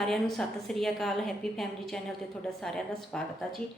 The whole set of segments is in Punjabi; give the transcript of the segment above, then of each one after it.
ਸਾਰਿਆਂ ਨੂੰ ਸਤਿ ਸ੍ਰੀ ਅਕਾਲ ਹੈਪੀ ਫੈਮਿਲੀ ਚੈਨਲ ਤੇ ਤੁਹਾਡਾ ਸਾਰਿਆਂ ਦਾ ਸਵਾਗਤ ਆ ਜੀ।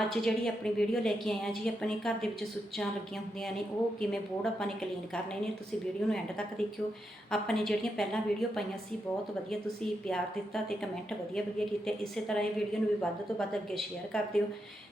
ਅੱਜ ਜਿਹੜੀ ਆਪਣੀ ਵੀਡੀਓ ਲੈ ਕੇ ਆਏ ਆ ਜੀ, ਆਪਣੇ ਘਰ ਦੇ ਵਿੱਚ ਸੁੱਚਾਂ ਲੱਗੀਆਂ ਹੁੰਦੀਆਂ ਨੇ, ਉਹ ਕਿਵੇਂ ਬੋਰਡ ਆਪਾਂ ਨੇ ਕਲੀਨ ਕਰਨੇ ਨੇ, ਤੁਸੀਂ ਵੀਡੀਓ ਨੂੰ ਐਂਡ ਤੱਕ ਦੇਖਿਓ। ਆਪਾਂ ਨੇ ਜਿਹੜੀਆਂ ਪਹਿਲਾਂ ਵੀਡੀਓ ਪਾਈਆਂ ਸੀ, ਬਹੁਤ ਵਧੀਆ ਤੁਸੀਂ ਪਿਆਰ ਦਿੱਤਾ ਤੇ ਕਮੈਂਟ ਵਧੀਆ ਵਧੀਆ ਕੀਤੇ। ਇਸੇ ਤਰ੍ਹਾਂ ਇਹ ਵੀਡੀਓ ਨੂੰ ਵੀ ਵੱਧ ਤੋਂ ਵੱਧ ਅੱਗੇ ਸ਼ੇਅਰ ਕਰ ਦਿਓ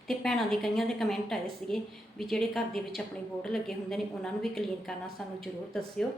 ਤੇ ਭੈਣਾਂ ਦੇ ਕਈਆਂ ਦੇ ਕਮੈਂਟ ਆਏ ਸੀਗੇ ਵੀ ਜਿਹੜੇ ਘਰ ਦੇ ਵਿੱਚ ਆਪਣੇ ਬੋਰਡ ਲੱਗੇ ਹੁੰਦੇ ਨੇ, ਉਹਨਾਂ ਨੂੰ ਵੀ ਕਲੀਨ ਕਰਨਾ ਸਾਨੂੰ ਜ਼ਰੂਰ ਦੱਸਿਓ।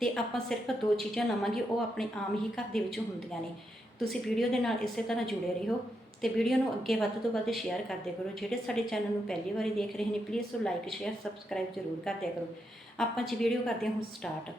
ਤੇ ਆਪਾਂ ਸਿਰਫ ਦੋ ਚੀਜ਼ਾਂ ਲਵਾਂਗੇ, ਉਹ ਆਪਣੇ ਆਮ ਹੀ ਘਰ ਦੇ ਵਿੱਚ ਹੁੰਦੀਆਂ ਨੇ। ਤੁਸੀਂ ਵੀਡੀਓ ਦੇ ਨਾਲ ਇਸੇ ਤਰ੍ਹਾਂ ਜੁੜੇ ਰਹੋ ਤੇ ਵੀਡੀਓ ਨੂੰ ਅੱਗੇ ਵੱਧ ਤੋਂ ਵੱਧ ਸ਼ੇਅਰ ਕਰਦੇ ਕਰੋ। ਜਿਹੜੇ ਸਾਡੇ ਚੈਨਲ ਨੂੰ ਪਹਿਲੀ ਵਾਰੀ ਦੇਖ ਰਹੇ ਨੇ ਪਲੀਜ਼ ਉਹ ਲਾਈਕ ਸ਼ੇਅਰ ਸਬਸਕ੍ਰਾਈਬ ਜ਼ਰੂਰ ਕਰਦੇ ਕਰੋ। ਆਪਾਂ ਜੀ ਵੀਡੀਓ ਕਰਦੇ ਹਾਂ ਹੁਣ ਸਟਾਰਟ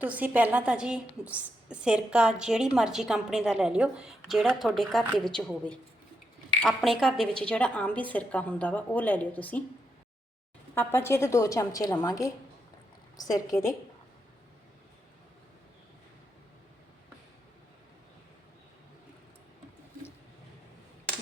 ਤੁਸੀਂ ਪਹਿਲਾਂ ਤਾਂ ਜੀ ਸ- ਸਿਰਕਾ ਜਿਹੜੀ ਮਰਜ਼ੀ ਕੰਪਨੀ ਦਾ ਲੈ ਲਿਓ, ਜਿਹੜਾ ਤੁਹਾਡੇ ਘਰ ਦੇ ਵਿੱਚ ਹੋਵੇ। ਆਪਣੇ ਘਰ ਦੇ ਵਿੱਚ ਜਿਹੜਾ ਆਮ ਵੀ ਸਿਰਕਾ ਹੁੰਦਾ ਵਾ, ਉਹ ਲੈ ਲਿਓ ਤੁਸੀਂ। ਆਪਾਂ ਜੀ ਇਹਦੇ ਦੋ ਚਮਚੇ ਲਵਾਂਗੇ ਸਿਰਕੇ ਦੇ।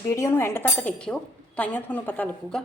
ਵੀਡੀਓ ਨੂੰ ਐਂਡ ਤੱਕ ਦੇਖਿਓ ਤਾਈਆਂ ਤੁਹਾਨੂੰ ਪਤਾ ਲੱਗੂਗਾ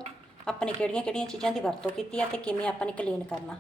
ਆਪਾਂ ਨੇ ਕਿਹੜੀਆਂ ਕਿਹੜੀਆਂ ਚੀਜ਼ਾਂ ਦੀ ਵਰਤੋਂ ਕੀਤੀ ਆ ਤੇ ਕਿਵੇਂ ਆਪਾਂ ਨੇ ਕਲੀਨ ਕਰਨਾ।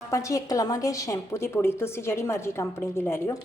ਆਪਾਂ ਜੀ ਇੱਕ ਲਵਾਂਗੇ ਸ਼ੈਂਪੂ ਦੀ ਪੁੜੀ, ਤੁਸੀਂ ਜਿਹੜੀ ਮਰਜ਼ੀ ਕੰਪਨੀ ਦੀ ਲੈ ਲਿਓ।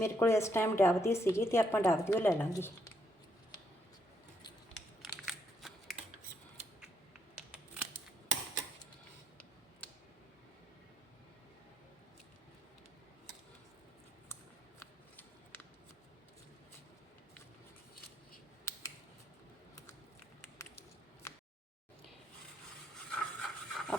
ਮੇਰੇ ਕੋਲ ਇਸ ਟਾਈਮ ਡਵ ਦੀ ਸੀਗੀ ਤੇ ਆਪਾਂ ਡਵ ਦੀ ਉਹ ਲੈ ਲਾਂਗੇ।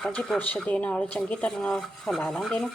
ਆਪਾਂ ਜੀ ਬੁਰਸ਼ ਦੇ ਨਾਲ ਚੰਗੀ ਤਰ੍ਹਾਂ ਨਾਲ ਹਿਲਾ ਲਾਂਗੇ ਇਹਨੂੰ।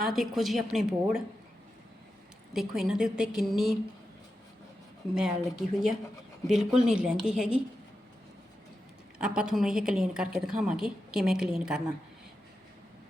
ਆਹ ਦੇਖੋ ਜੀ ਆਪਣੇ ਬੋਰਡ। ਦੇਖੋ ਇਹਨਾਂ ਦੇ ਉੱਤੇ ਕਿੰਨੀ ਮੈਲ ਲੱਗੀ ਹੋਈ ਆ। ਬਿਲਕੁਲ ਨਹੀਂ ਲੈਂਦੀ ਹੈਗੀ। ਆਪਾਂ ਤੁਹਾਨੂੰ ਇਹ ਕਲੀਨ ਕਰਕੇ ਦਿਖਾਵਾਂਗੇ ਕਿਵੇਂ ਕਲੀਨ ਕਰਨਾ।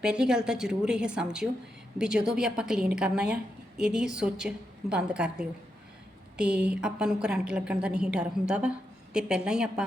ਪਹਿਲੀ ਗੱਲ ਤਾਂ ਜ਼ਰੂਰ ਇਹ ਸਮਝਿਓ ਵੀ ਜਦੋਂ ਵੀ ਆਪਾਂ ਕਲੀਨ ਕਰਨਾ ਆ ਇਹਦੀ ਸੁੱਚ ਬੰਦ ਕਰ ਦਿਓ। ਤੇ ਆਪਾਂ ਨੂੰ ਕਰੰਟ ਲੱਗਣ ਦਾ ਨਹੀਂ ਡਰ ਹੁੰਦਾ ਵਾ। ਤੇ ਪਹਿਲਾਂ ਹੀ ਆਪਾਂ,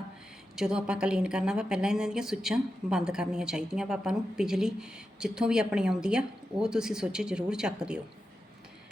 ਜਦੋਂ ਆਪਾਂ ਕਲੀਨ ਕਰਨਾ ਵਾ, ਪਹਿਲਾਂ ਇਹਨਾਂ ਦੀਆਂ ਸੁੱਚਾਂ ਬੰਦ ਕਰਨੀਆਂ ਚਾਹੀਦੀਆਂ ਵਾ ਆਪਾਂ ਨੂੰ। ਬਿਜਲੀ ਜਿੱਥੋਂ ਵੀ ਆਪਣੀ ਆਉਂਦੀ ਆ, ਉਹ ਤੁਸੀਂ ਸੁੱਚ ਜ਼ਰੂਰ ਚੱਕ ਦਿਓ।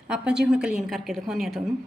ਆਪਾਂ ਜੀ ਹੁਣ ਕਲੀਨ ਕਰਕੇ ਦਿਖਾਉਂਦੇ ਆ ਤੁਹਾਨੂੰ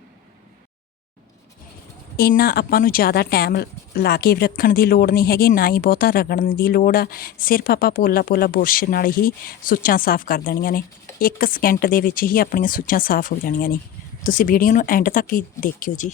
ਇੰਨਾ ਆਪਾਂ ਨੂੰ ਜ਼ਿਆਦਾ ਟਾਈਮ ਲਾ ਕੇ ਰੱਖਣ ਦੀ ਲੋੜ ਨਹੀਂ ਹੈਗੀ, ਨਾ ਹੀ ਬਹੁਤਾ ਰਗੜਨ ਦੀ ਲੋੜ ਆ। ਸਿਰਫ ਆਪਾਂ ਪੋਲਾ ਪੋਲਾ ਬੁਰਸ਼ ਨਾਲ ਹੀ ਸੁੱਚਾਂ ਸਾਫ਼ ਕਰ ਦੇਣੀਆਂ ਨੇ। 1 ਸਕਿੰਟ ਦੇ ਵਿੱਚ ਹੀ ਆਪਣੀਆਂ ਸੁੱਚਾਂ ਸਾਫ਼ ਹੋ ਜਾਣੀਆਂ ਨੇ। ਤੁਸੀਂ ਵੀਡੀਓ ਨੂੰ ਐਂਡ ਤੱਕ ਹੀ ਦੇਖਿਓ ਜੀ।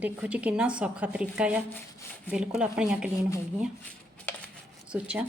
ਦੇਖੋ ਜੀ ਕਿੰਨਾ ਸੌਖਾ ਤਰੀਕਾ ਆ। ਬਿਲਕੁਲ ਆਪਣੀਆਂ ਕਲੀਨ ਹੋ ਗਈਆਂ। ਸੁੱਚਾ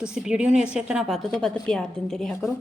ਤੁਸੀਂ ਵੀਡੀਓ ਨੂੰ ਇਸੇ ਤਰ੍ਹਾਂ ਵੱਧ ਤੋਂ ਵੱਧ ਪਿਆਰ ਦਿੰਦੇ ਰਿਹਾ ਕਰੋ।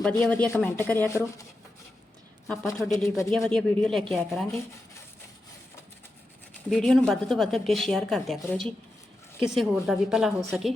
ਵਧੀਆ ਵਧੀਆ ਕਮੈਂਟ ਕਰਿਆ ਕਰੋ। ਆਪਾਂ ਤੁਹਾਡੇ ਲਈ ਵਧੀਆ ਵਧੀਆ ਵੀਡੀਓ ਲੈ ਕੇ ਆਇਆ ਕਰਾਂਗੇ। ਵੀਡੀਓ ਨੂੰ ਵੱਧ ਤੋਂ ਵੱਧ ਅੱਗੇ ਸ਼ੇਅਰ ਕਰ ਦਿਆ ਕਰੋ ਜੀ। ਕਿਸੇ ਹੋਰ ਦਾ ਵੀ ਭਲਾ ਹੋ ਸਕੇ।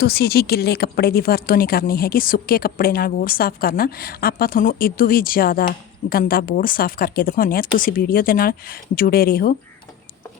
ਤੁਸੀਂ ਜੀ ਗਿੱਲੇ ਕੱਪੜੇ ਦੀ ਵਰਤੋਂ ਨਹੀਂ ਕਰਨੀ ਹੈਗੀ, ਸੁੱਕੇ ਕੱਪੜੇ ਨਾਲ ਬੋਰਡ ਸਾਫ਼ ਕਰਨਾ। ਆਪਾਂ ਤੁਹਾਨੂੰ ਇਦੋਂ ਵੀ ਜ਼ਿਆਦਾ ਗੰਦਾ ਬੋਰਡ ਸਾਫ਼ ਕਰਕੇ ਦਿਖਾਉਂਦੇ ਆ ਤੁਸੀਂ ਵੀਡੀਓ ਦੇ ਨਾਲ ਜੁੜੇ ਰਹੋ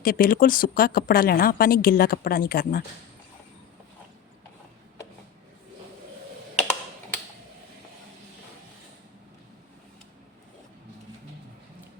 ਤੇ ਬਿਲਕੁਲ ਸੁੱਕਾ ਕੱਪੜਾ ਲੈਣਾ, ਆਪਾਂ ਨੇ ਗਿੱਲਾ ਕੱਪੜਾ ਨਹੀਂ ਕਰਨਾ।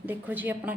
ਦੇਖੋ ਜੀ, ਆਪਣਾ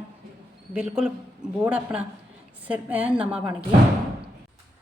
ਬਿਲਕੁਲ ਬੋਰਡ ਆਪਣਾ ਸਿਰ ਐ ਨਵਾਂ ਬਣ ਗਿਆ।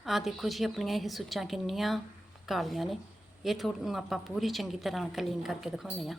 ਆ ਦੇਖੋ ਜੀ, ਆਪਣੀਆਂ ਇਹ ਸੁੱਚਾਂ ਕਿੰਨੀਆਂ ਕਾਲੀਆਂ ਨੇ। ਇਹ ਤੁਹਾਨੂੰ ਆਪਾਂ ਪੂਰੀ ਚੰਗੀ ਤਰ੍ਹਾਂ ਕਲੀਨ ਕਰਕੇ ਦਿਖਾਉਂਦੇ ਆ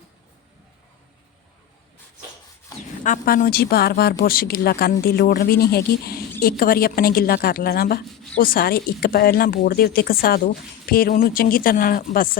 ਆਪਾਂ ਨੂੰ ਜੀ ਬਾਰ-ਬਾਰ ਬੁਰਸ਼ ਗਿੱਲਾ ਕਰਨ ਦੀ ਲੋੜ ਵੀ ਨਹੀਂ ਹੈਗੀ। ਇੱਕ ਵਾਰੀ ਆਪਾਂ ਨੇ ਗਿੱਲਾ ਕਰ ਲੈਣਾ ਵਾ। ਉਹ ਸਾਰੇ ਇੱਕ ਪਹਿਲਾਂ ਬੋਰਡ ਦੇ ਉੱਤੇ ਘਸਾ ਦਿਓ, ਫਿਰ ਉਹਨੂੰ ਚੰਗੀ ਤਰ੍ਹਾਂ ਨਾਲ ਬਸ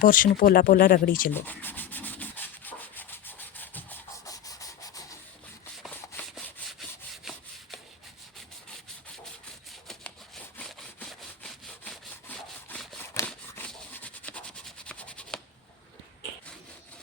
ਬੁਰਸ਼ ਨੂੰ ਪੋਲਾ-ਪੋਲਾ ਰਗੜੀ ਚੱਲੋ।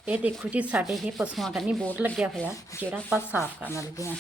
ਇਹ ਦੇਖੋ ਜੀ, ਸਾਡੇ ਇਹ ਪਸ਼ੂਆਂ ਕੰਨੀ ਬੋਰਡ ਲੱਗਿਆ ਹੋਇਆ, ਜਿਹੜਾ ਆਪਾਂ ਸਾਫ਼ ਕਰਨ ਲੱਗੇ ਹਾਂ।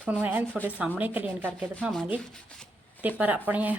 ਤੁਹਾਨੂੰ ਐਨ ਤੁਹਾਡੇ ਸਾਹਮਣੇ ਕਲੀਨ ਕਰਕੇ ਦਿਖਾਵਾਂਗੇ। ਤੇ ਪਰ ਆਪਣੇ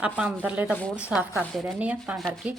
ਆਪਾਂ ਅੰਦਰਲੇ ਦਾ ਬੋਰਡ ਸਾਫ਼ ਕਰਦੇ ਰਹਿੰਦੇ ਆ ਤਾਂ ਕਰਕੇ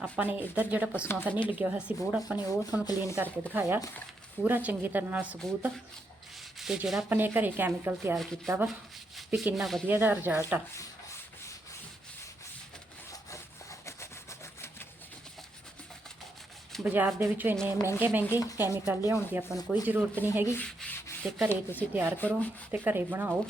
ਆਪਾਂ ਨੇ ਇੱਧਰ ਜਿਹੜਾ ਪਸ਼ੂਆਂ ਕੰਨੀ ਲੱਗਿਆ ਹੋਇਆ ਸੀ ਬੋਰਡ ਆਪਾਂ ਨੇ ਉਹ ਤੁਹਾਨੂੰ ਕਲੀਨ ਕਰਕੇ ਦਿਖਾਇਆ। ਪੂਰਾ ਚੰਗੀ ਤਰ੍ਹਾਂ ਨਾਲ ਸਬੂਤ। ਤੇ ਜਿਹੜਾ ਆਪਾਂ ਨੇ ਘਰੇ ਕੈਮੀਕਲ ਤਿਆਰ ਕੀਤਾ ਵਾ, ਵੀ ਕਿੰਨਾ ਵਧੀਆ ਦਾ ਰਿਜ਼ਲਟ ਆ। ਬਾਜ਼ਾਰ ਦੇ ਵਿੱਚੋਂ ਇੰਨੇ ਮਹਿੰਗੇ ਮਹਿੰਗੇ ਕੈਮੀਕਲ ਲਿਆਉਣ ਦੀ ਆਪਾਂ ਨੂੰ ਕੋਈ ਜ਼ਰੂਰਤ ਨਹੀਂ ਹੈਗੀ। ਤੇ ਘਰੇ ਤੁਸੀਂ ਤਿਆਰ ਕਰੋ ਤੇ ਘਰੇ ਬਣਾਓ।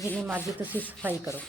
ਜਿੰਨੀ ਮਰਜ਼ੀ ਤੁਸੀਂ ਸਫ਼ਾਈ ਕਰੋ।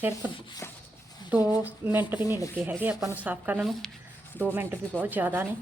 ਸਿਰਫ 2 ਮਿੰਟ ਵੀ ਨਹੀਂ ਲੱਗੇ ਹੈਗੇ ਆਪਾਂ ਨੂੰ ਸਾਫ਼ ਕਰਨ ਨੂੰ। 2 ਮਿੰਟ ਵੀ ਬਹੁਤ ਜ਼ਿਆਦਾ ਨੇ।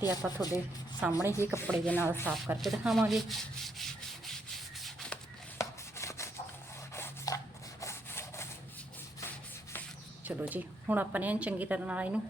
ਤੇ ਆਪਾਂ ਤੁਹਾਡੇ ਸਾਹਮਣੇ ਹੀ ਕੱਪੜੇ ਦੇ ਨਾਲ ਸਾਫ਼ ਕਰਕੇ ਦਿਖਾਵਾਂਗੇ। ਚਲੋ ਜੀ, ਹੁਣ ਆਪਾਂ ਨੇ ਇਹਨੂੰ ਚੰਗੀ ਤਰ੍ਹਾਂ ਨਾਲ ਇਹਨੂੰ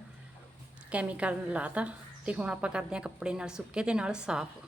ਕੈਮੀਕਲ ਲਾਤਾ ਤੇ ਹੁਣ ਆਪਾਂ ਕਰਦੇ ਹਾਂ ਕੱਪੜੇ ਨਾਲ ਸੁੱਕੇ ਦੇ ਨਾਲ ਸਾਫ਼।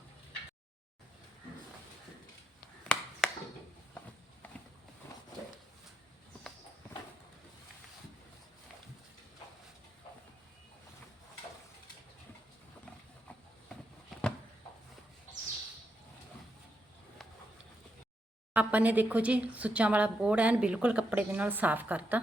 ਆਪਾਂ ਨੇ ਦੇਖੋ ਜੀ, ਸੁੱਚਾਂ ਵਾਲਾ ਬੋਰਡ ਐਨ ਬਿਲਕੁਲ ਕੱਪੜੇ ਦੇ ਨਾਲ ਸਾਫ਼ ਕਰਤਾ।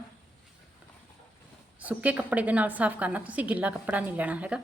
ਸੁੱਕੇ ਕੱਪੜੇ ਦੇ ਨਾਲ ਸਾਫ਼ ਕਰਨਾ, ਤੁਸੀਂ ਗਿੱਲਾ ਕੱਪੜਾ ਨਹੀਂ ਲੈਣਾ ਹੈਗਾ।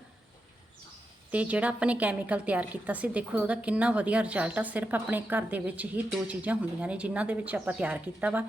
ਤੇ ਜਿਹੜਾ ਆਪਾਂ ਨੇ ਕੈਮੀਕਲ ਤਿਆਰ ਕੀਤਾ ਸੀ, ਦੇਖੋ ਉਹਦਾ ਕਿੰਨਾ ਵਧੀਆ ਰਿਜ਼ਲਟ ਆ। ਸਿਰਫ ਆਪਣੇ ਘਰ ਦੇ ਵਿੱਚ ਹੀ ਦੋ ਚੀਜ਼ਾਂ ਹੁੰਦੀਆਂ ਨੇ, ਜਿਨ੍ਹਾਂ ਦੇ ਵਿੱਚ ਆਪਾਂ ਤਿਆਰ ਕੀਤਾ ਵਾ।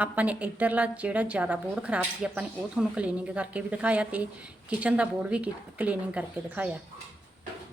ਆਪਾਂ ਨੇ ਇੱਧਰਲਾ ਜਿਹੜਾ ਜ਼ਿਆਦਾ ਬੋਰਡ ਖਰਾਬ ਸੀ, ਆਪਾਂ ਨੇ ਉਹ ਤੁਹਾਨੂੰ ਕਲੀਨਿੰਗ ਕਰਕੇ ਵੀ ਦਿਖਾਇਆ ਤੇ ਕਿਚਨ ਦਾ ਬੋਰਡ ਵੀ ਕਲੀਨਿੰਗ ਕਰਕੇ ਦਿਖਾਇਆ।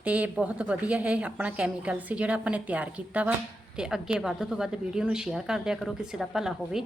ਤੇ ਬਹੁਤ ਵਧੀਆ ਹੈ ਆਪਣਾ ਕੈਮੀਕਲ ਸੀ ਜਿਹੜਾ ਆਪਾਂ ਨੇ ਤਿਆਰ ਕੀਤਾ ਵਾ। ਤੇ ਅੱਗੇ ਵੱਧ ਤੋਂ ਵੱਧ ਵੀਡੀਓ ਨੂੰ ਸ਼ੇਅਰ ਕਰ ਦਿਆ ਕਰੋ, ਕਿਸੇ ਦਾ ਭਲਾ ਹੋਵੇ।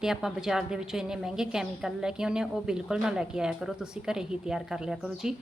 ਤੇ ਆਪਾਂ ਬਾਜ਼ਾਰ ਦੇ ਵਿੱਚੋਂ ਇੰਨੇ ਮਹਿੰਗੇ ਕੈਮੀਕਲ ਲੈ ਕੇ ਆਉਂਦੇ ਹਾਂ, ਉਹ ਬਿਲਕੁਲ ਨਾ ਲੈ ਕੇ ਆਇਆ ਕਰੋ, ਤੁਸੀਂ ਘਰੇ ਹੀ ਤਿਆਰ ਕਰ ਲਿਆ ਕਰੋ ਜੀ।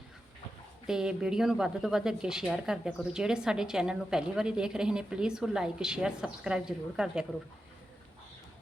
ਤੇ ਵੀਡੀਓ ਨੂੰ ਵੱਧ ਤੋਂ ਵੱਧ ਅੱਗੇ ਸ਼ੇਅਰ ਕਰ ਦਿਆ ਕਰੋ। ਜਿਹੜੇ ਸਾਡੇ ਚੈਨਲ ਨੂੰ ਪਹਿਲੀ ਵਾਰੀ ਦੇਖ ਰਹੇ ਨੇ ਪਲੀਜ਼ ਉਹ ਲਾਈਕ ਸ਼ੇਅਰ ਸਬਸਕ੍ਰਾਈਬ ਜ਼ਰੂਰ ਕਰ ਦਿਆ ਕਰੋ।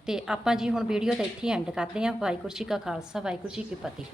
ਤੇ ਆਪਾਂ ਜੀ ਹੁਣ ਵੀਡੀਓ ਦਾ ਇੱਥੇ ਐਂਡ ਕਰਦੇ ਹਾਂ। ਵਾਹਿਗੁਰੂ ਜੀ ਕਾ ਖਾਲਸਾ, ਵਾਹਿਗੁਰੂ ਜੀ ਕੀ ਫਤਿਹ।